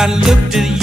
I looked at you.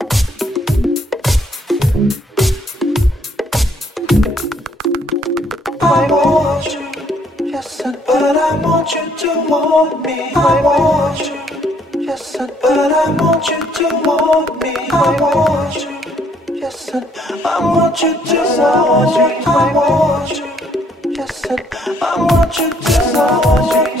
want me. I want you. Yes, I. but I want you to want me. I want you. Yes, and I want you to want me. I want you. Yes, and I want you to want me.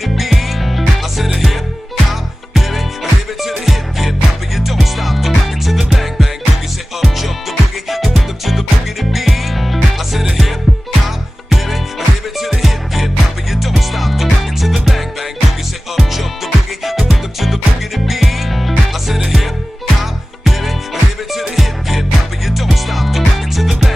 To the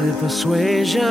fancy persuasion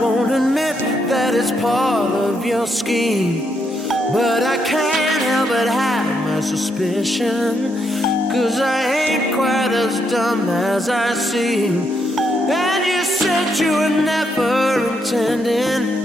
won't admit that it's part of your scheme. But I can't help but have my suspicion. Cause I ain't quite as dumb as I seem. And you said you were never intending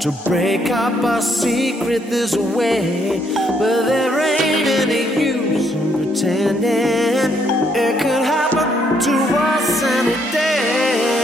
to break up our secret this way. But there ain't any use in pretending it could happen to us any day.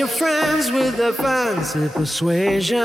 Your friends with their fancy persuasion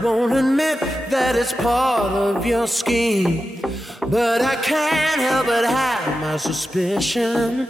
won't admit that it's part of your scheme. But I can't help but have my suspicion.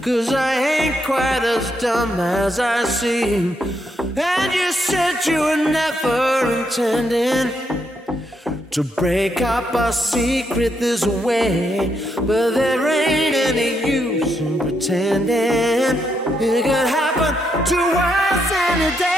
Cause I ain't quite as dumb as I seem. And you said you were never intending to break up our secret this way. But there ain't any use in pretending it could happen to us any day.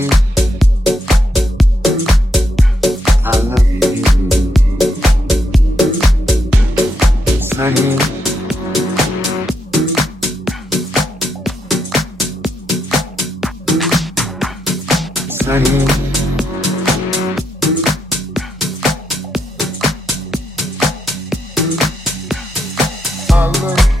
summer.